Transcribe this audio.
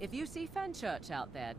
If you see Fenchurch out there,